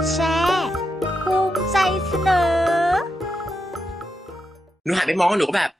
ดแชร์ภูมิใจเสนอ หนูหันไปมองหนูก็แบบ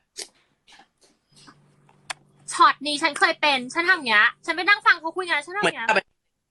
ช็อตนี้ฉันเคยเป็น ฉันทำอย่างเงี้ย ฉันไปนั่งฟังเขาคุยกันฉันทำอเหมือนย่างเงี้ย เอาไป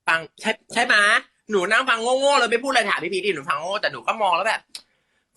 ฟังใช่ใช่ไหมหนูนั่งฟังโง่ๆเลยไม่พูดอะไรถามพี่พีดิหนูฟังโง่แต่หนูก็มองแล้วแบบ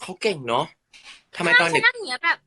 เขาเก่งเนาะทำไมตอนใช่เด็ฉักนนั่งอย่างเงี้ยแบบ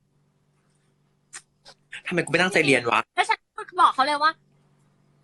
ทำไมกูไม่ตั้งใจเรียนวะ แล้วฉันบอกเขาเลยว่า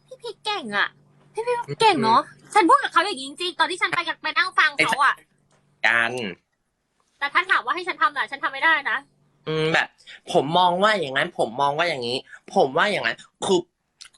พี่พีเก่งอะ พี่พีเก่งเนาะฉันพูดกับเขาอย่างนี้จริงๆตอนที่ฉันไปกันไปนั่งฟังเขาอะกันแต่ถ้านถามว่าให้ฉันทำอะฉันทำไม่ได้นะ อืมแบบ ผมมองว่าอย่างนั้น ผมมองว่าอย่างนี้ ผมว่าอย่างนั้นคือ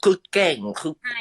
คือเก่งคือใช่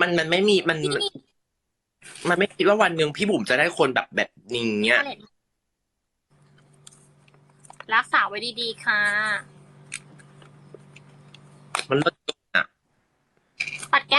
มันมันไม่มีมันที่มันนี่มันไม่คิดว่าวันหนึ่งพี่บุ๋มจะได้คนแบบแบบนี้เงี้ยรักษาไว้ดีๆค่ะ มันเลิศอะปัดแก้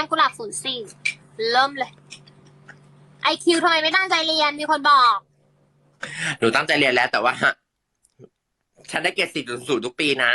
มกุหลาบศูนย์สี่เริ่มเลย ไอคิวทำไมไม่ตั้งใจเรียนมีคนบอก หนูตั้งใจเรียนแล้วแต่ว่า ฉันได้เกรดสี่ศูนย์ทุกปีนะ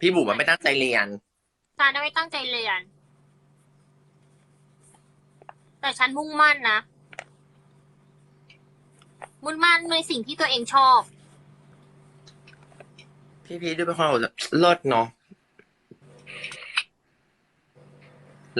พี่บุ๋มมันไม่ตั้งใจเรียนฉันน่ะไม่ตั้งใจเรียน แต่ฉันมุ่งมั่นนะ มุ่งมั่นในสิ่งที่ตัวเองชอบ พี่พีชดูเป็นคนแบบเลิศเนาะ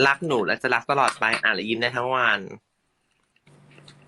รักหนูและจะรักตลอดไปอ่านและยิ้มได้ทั้งวัน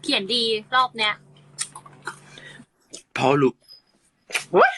เขียนดีรอบเนี้ยเพราะรู้เว้ย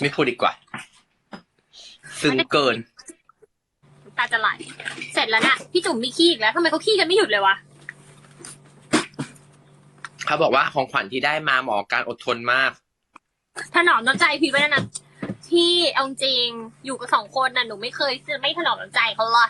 ไม่พูดดีกว่า ซึ้งเกินน้ำตาจะไหลเสร็จแล้วนะพี่จุ๋มมีขี้อีกแล้วทำไมเขาขี้กันไม่หยุดเลยวะเขาบอกว่าของขวัญที่ได้มาหมอการอดทนมาก ถนอมน้ำใจพี่ไว้แล้วนะ พี่เอาจริงอยู่กับสองคนน่ะหนูไม่เคยจะไม่ถนอมน้ำใจเขาเลย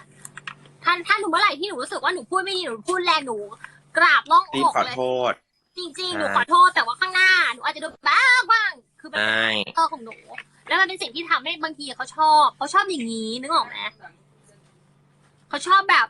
ท่านท่านหนูเมื่อไหร่ที่หนูรู้สึกว่าหนูพูดไม่ดีหนูพูดแรงหนู กราบล่องรีอบกขอเลย โทษ จริงใช่ๆหนูขอโทษแต่ว่าข้างหน้า หนูอาจจะโดนบ้างบ้าง คือมันใช่เป็นเออของหนู แล้วมันเป็นสิ่งที่ทำให้บางทีเขาชอบเขาชอบอย่างนี้นึกออกไหมเขาชอบแบบ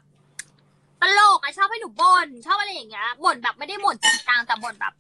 ตลกอะชอบให้หนูบ่นชอบอะไรอย่างเงี้ยบ่นแบบไม่ได้บ่นจริงจังแต่บ่นแบบ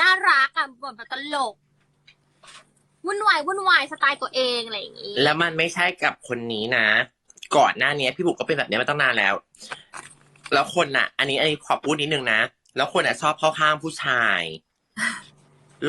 น่ารักอะบ่นแบบตลก วุ่นวายวุ่นวายสไตล์ตัวเองอะไรอย่างงี้ แล้วมันไม่ใช่กับคนนี้นะ ก่อนหน้านี้พี่บุ๋มก็เป็นแบบนี้มาตั้งนานแล้ว แล้วคนน่ะ อันนี้อันนี้ขอพูดนิดนึงนะแล้วคนน่ะชอบเข้าข้างผู้ชาย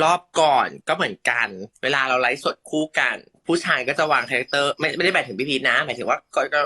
รอบก่อนก็เหมือนกัน เวลาเราไลฟ์สดคู่กัน ผู้ชายก็จะวางคาแรคเตอร์ ไม่ไม่ได้หมายถึงพี่พีทนะหมายถึงว่าก็ก็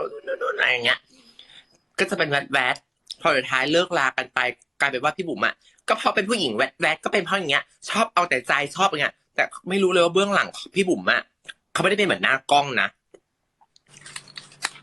อะไรอย่างเงี้ย ก็จะเป็นแวดแวดพอสุดท้ายเลิกลากันไปกลายเป็นว่าพี่บุ๋มอะก็พราะเป็นผู้หญิงแวดแวดก็เป็นเพราะอย่างเงี้ย ชอบเอาแต่ใจชอบอย่างเงี้ย แต่ไม่รู้เลยว่าเบื้องหลังของพี่บุ๋มอะเขาไม่ได้เป็นเหมือนหน้ากล้องนะ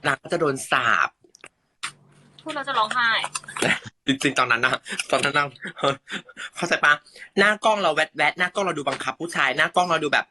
นางก็จะโดนสาบพูดเราจะร้องไห้ จริงๆตอนนั้นนะตอนนั้นนะเข้าใจปะหน้ากล้องเราแวดแวดหน้ากล้องเราดูบังคับ ผู้ชายหน้ากล้องเราดูแบบ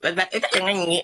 แวดแวดเอ๊ะยังไงอย่างงี้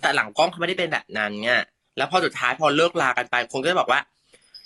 แต่หลังกล้องเขาไม่ได้เป็นแบบนั้นเนี่ยแล้วพอสุดท้ายพอเลิกลากันไปคนก็จะบอกว่า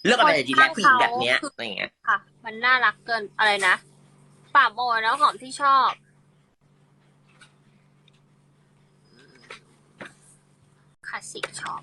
เลิกอะไรดีแล้วผู้หญิงแบบเนี้ยอะไรอย่างเงี้ยค่ะ มันน่ารักเกินอะไรนะป่าโมยแล้วหอมที่ชอบ คลาสสิกชอบ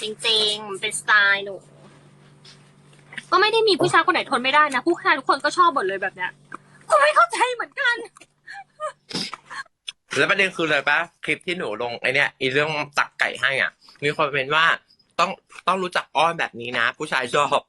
จริงๆมันเป็นสไตล์หนูก็ไม่ได้มีผู้ชายคนไหนทนไม่ได้นะ ผู้ชายทุกคนก็ชอบหมดเลยแบบเนี้ยก็ไม่เข้าใจเหมือนกัน แล้วประเด็นคืออะไรปะคลิปที่หนูลงไอเนี้ยอีเรื่องตักไก่ให้อะ มีคนเป็นว่าต้องต้องรู้จักอ้อนแบบนี้นะ ผู้ชายชอบ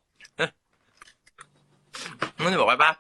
มันจะบอกว่าปะ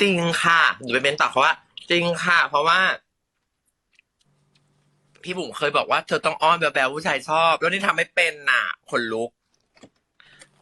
จริงค่ะหนูไปเป็นต่อเขาว่า จริงค่ะ เพราะว่า พี่บุ๋มเคยบอกว่าเธอต้องอ้อนแบบๆผู้ชายชอบ แล้วนี่ทำไม่เป็นน่ะขนลุก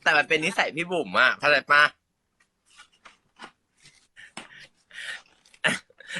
แต่มันเป็นนิสัยพี่บุ๋มอะเข้าใจปะ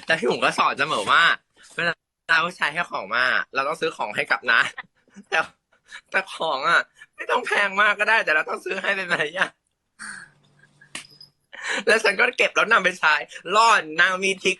แต่พี่บุ๋มก็สอนเสมอว่าเวลาผู้ชายให้ของมา เราต้องซื้อของให้กลับนะ แต่แต่ของอะไม่ต้องแพงมากก็ได้ แต่เราต้องซื้อให้เป็นไรอะแล้วฉันก็เก็บแล้วนำไปใช้ร่อนนางมีทิก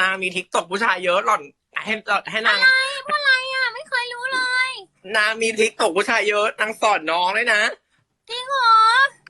นางมีทิกตกผู้ชายเยอะหล่อนให้ให้นาง นางมีทิกตกผู้ชายเยอะนางสอนน้องเลยนะจริงเหรอ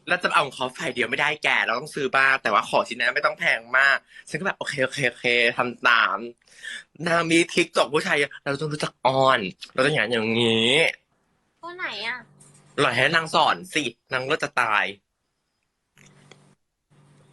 แล้วจะเอาของเขาฝ่ายเดียวไม่ได้แก่เราต้องซื้อบ้างแต่ว่าของชิ้นนั้นไม่ต้องแพงมากฉันก็แบบโอเคโอเคโอเคทำตาม นางมีทิกตกผู้ชายเยอะเราต้องรู้จักอ้อน เราต้องอย่างนั้นอย่างนี้ตัวไหนอะหล่อยให้นางสอนสินางก็จะตาย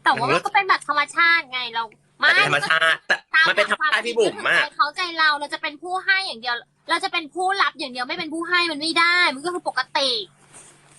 แต่ว่ามันก็เป็นแบบธรรมชาติไงเรา ไม่แต่เป็นธรรมชาติแต่มันเป็นธรรมชาติายๆพี่บุ๋มมากใจเขาใจเราเราจะเป็นผู้ให้อย่างเดียว เราจะเป็นผู้รับอย่างเดียวไม่เป็นผู้ให้มันไม่ได้ มันก็คือปกติ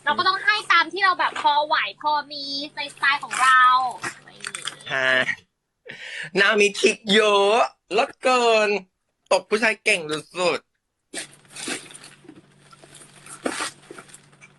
เราก็ต้องให้ตามที่เราแบบพอไหวพอมีในสไตล์ของเราอะไรอย่างงี้ฮะนางมีทริกเยอะลดเกินตบผู้ชายเก่งสุด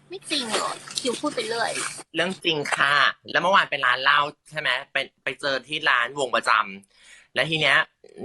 ไม่จริงเหรอคิวพูดไปเรื่อยเรื่องจริงค่ะ แล้วเมื่อวานเป็นร้านเหล้าใช่ไหมไปไปเจอที่ร้านวงประจำแล้วทีเนี้ย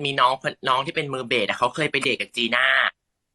มีน้องน้องที่เป็นมือเบสอะเขาเคยไปเดทกับจีน่า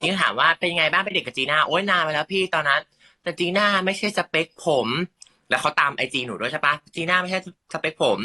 นี่ถามว่าเป็นไงบ้างไปเดทกับจีน่าโอ้ยนานไปแล้วพี่ตอนนั้น แต่จีน่าไม่ใช่สเปคผม แล้วเขาตามไอจีหนูด้วยใช่ปะจีน่าไม่ใช่สเปคผม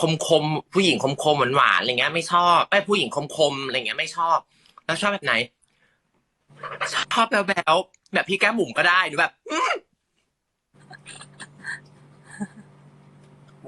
คมคมๆผู้หญิงคมคมหวานหวานๆอะไรเงี้ยไม่ชอบไอ้ผู้หญิงคมคมๆอะไรเงี้ยไม่ชอบ แล้วชอบแบบไหน ชอบแบบแบบแบบพี่แก้มบุ๋มก็ได้หรือแบบอื้อ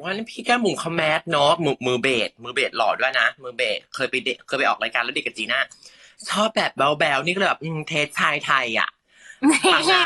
ว่านี่พี่แก้มบุ๋มเขาแมสเนาะมือมือเบสมือเบสหล่อด้วยนะมือเบสเคยไปเดทเคยไปออกรายการแล้วเด็กกับจีน่าชอบแบบแบลๆนี่ก็เลยแบบอืมเทสชายไทยอะฟังนะ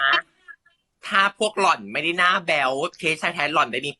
ถ้าพวกหล่อนไม่ได้หน้าแบลเคสชายไทยหล่อนได้มี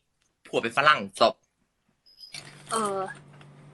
ผัวเป็นฝรั่งจบเออ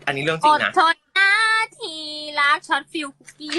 อันนี้เรื่องจอริงดนะทนนะทีรักช็อตฟิลคุกกี้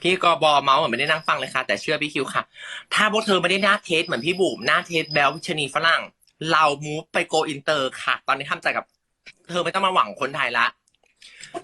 พี่กอบอเมาส์เหมือนไม่ได้นั่งฟังเลยค่ะ แต่เชื่อพี่คิวค่ะ ถ้าพวกเธอไม่ได้หน้าเทสเหมือนพี่บุ๋มหน้าเทสแบลชะนีฝรั่ง เรามูฟไปโกอินเตอร์ค่ะ ตอนนี้ทำใจกับ เธอไม่ต้องมาหวังคนไทยละ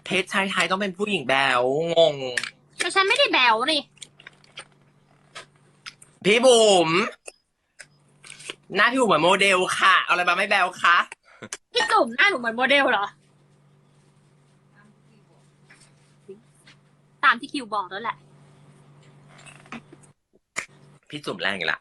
เทสชายไทยต้องเป็นผู้หญิงแบลงง แต่ฉันไม่ได้แบวนี่พี่บุ๋มหน้าพี่บุ๋มเหมือนโมเดลค่ะ เอาอะไรมาไม่แบลคะพี่จุ่มหน้าหนูเหมือนโมเดลเหรอามที่คิวบอกแล้วแหละ พี่จุ๋มแรงอีกละ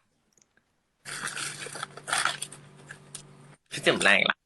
พี่จุ๋มแรงอีกละ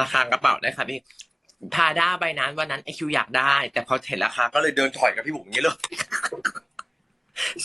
ราคากระเป๋าได้ค่ะพี่พาด้าใบนั้นวันนั้นไอคิวอยากได้ แต่พอเห็นราคาก็เลยเดินถอยกับพี่บุ๋มอย่างนี้เลย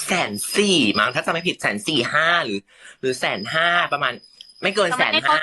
แสนสี่มั้งถ้าจะไม่ผิดแสนสี่ห้าหรือ หรือแสนห้าประมาณ ไม่เกินแสนห้า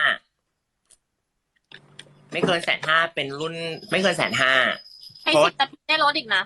ไม่เกินแสนห้าเป็นรุ่น ไม่เกินแสนห้าใช้สิทธิ์ตะพิดได้ลดอีกนะ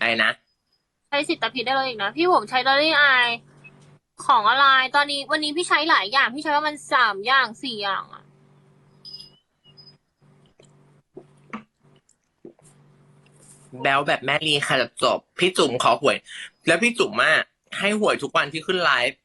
อะไรนะใช้สิทธิ์ตะพิดได้ลดอีกนะ พี่ผมใช้ดอลลี่ไอของอะไร ตอนนี้วันนี้พี่ใช้หลายอย่าง พี่ใช้ว่ามันสามอย่างสี่อย่างอะแบลแบบแม่ลีค่ะจบ พี่จุ๋มขอหวย แล้วพี่จุ๋มอะให้หวยทุกวันที่ขึ้นไลฟ์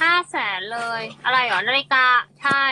ห้าแสนเลย อะไรเหรอนาฬิกา ใช่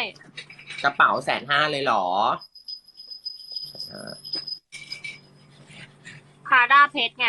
กระเป๋าแสนห้าเลยเหรอ พาด้าเพชรไง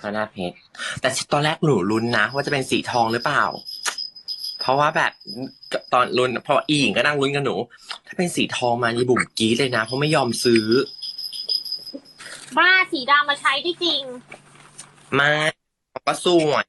พานาเพชรแต่ตอนแรกหนูลุ้นนะว่าจะเป็นสีทองหรือเปล่า เพราะว่าแบบตอนลุ้นเพราะอีหญิงก็นั่งลุ้นกับหนู ถ้าเป็นสีทองมานี่บุ๋มกรี๊ดเลยนะ เพราะไม่ยอมซื้อ บ้าสีดำมาใช้ได้จริงมาก็สวย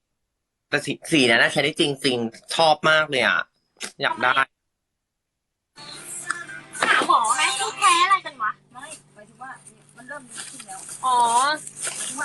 แต่สีสีนั้นนะใช้ได้จริงๆชอบมากเลยอะ อยากได้ หาหมอไหมต้องแพ้อะไรกันวะ ไม่หมายถึงว่า เนี่ยมันเริ่มดีขึ้นแล้วอ๋อ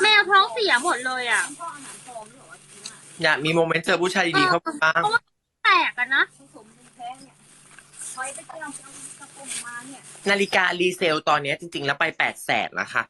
แมวท้องเสียหมดเลยอะมันก็อาหารปลอมหรือเปล่าวะทีน่ะอยากมีโมเมนต์เจอผู้ชายดีๆเข้าไปบ้างแตกกันนะผสมเป็นแท้เนี่ยคอยไปเตรียมเอากระโปรงมาเนี่ยนาฬิการีเซลตอนเนี้ยจริงๆ แล้วไปแปดแสนแล้วค่ะ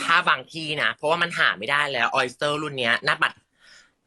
ถ้าบางที่นะ เพราะว่ามันหาไม่ได้แล้วออยสเตอร์รุ่นเนี้ย หน้าปัด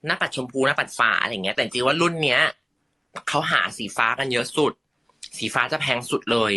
หน้าปัดชมพูหน้าปัดฟ้าอะไรอย่างเงี้ย แต่จริงๆว่ารุ่นเนี้ยเขาหาสีฟ้ากันเยอะสุด สีฟ้าจะแพงสุดเลย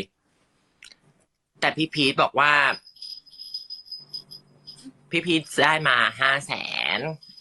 แต่พี่พีทบอกว่า พี่พีทได้มาห้าแสน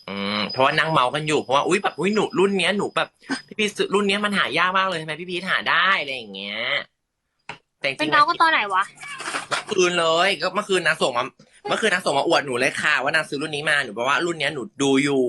อืมเพราะว่านั่งเมากันอยู่เพราะว่าอุ้ยแบบอุ้ยหนูรุ่นเนี้ยหนูแบบพี่พีทซื้อรุ่นเนี้ยมันหายากมากเลยทำไมพี่พีทหาได้อะไรอย่างเงี้ยแต่จเป็นริงๆน้องก็ตอนไหนวะเมื่อคืนเลย ก็เมื่อคืนนางส่งมาเมื่อคืนนางส่งมาอวดหนูเลยค่ะ ว่านางซื้อรุ่นนี้มาหนูบอกว่ารุ่นเนี้ยหนูดูอยู่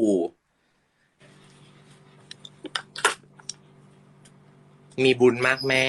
มีบุญมากแม่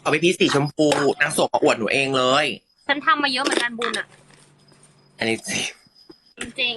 เอาไปพีชสีชมพูนางส่งมาอวดหนูเองเลย ฉันทำมาเยอะเหมือนกันบุญอะ อันนี้สิจริง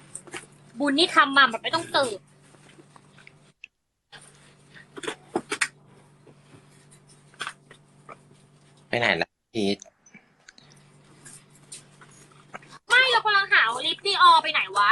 ๆบุญนี่ทำมาแบบไม่ต้องตื่นไปไหนละพีชไม่เรากำลังหาลิปดีออไปไหนวะ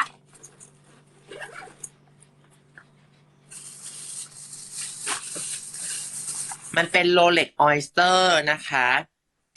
มันเป็นโรเล็กออยสเตอร์นะคะ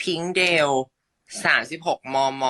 พิงเดลสามสิบหกมม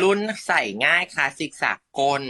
รุ่นใส่ง่ายคลาสสิกสากล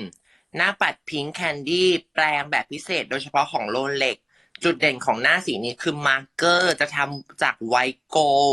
หน้าปัดพิงค์แคนดี้แปลงแบบพิเศษโดยเฉพาะของโรเล็ก จุดเด่นของหน้าสีนี้คือมาร์กเกอร์จะทำจากไวท์โกล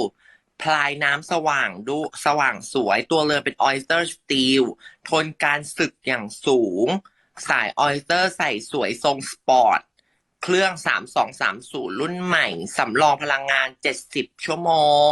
พลายน้ำสว่างดูสว่างสวยตัวเรือเป็นออยสเตอร์สตีลทนการสึกอย่างสูง สายออยสเตอร์ใส่สวยทรงสปอร์ต เครื่อง 3230 รุ่นใหม่ สำรองพลังงาน 70 ชั่วโมง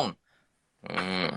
อืม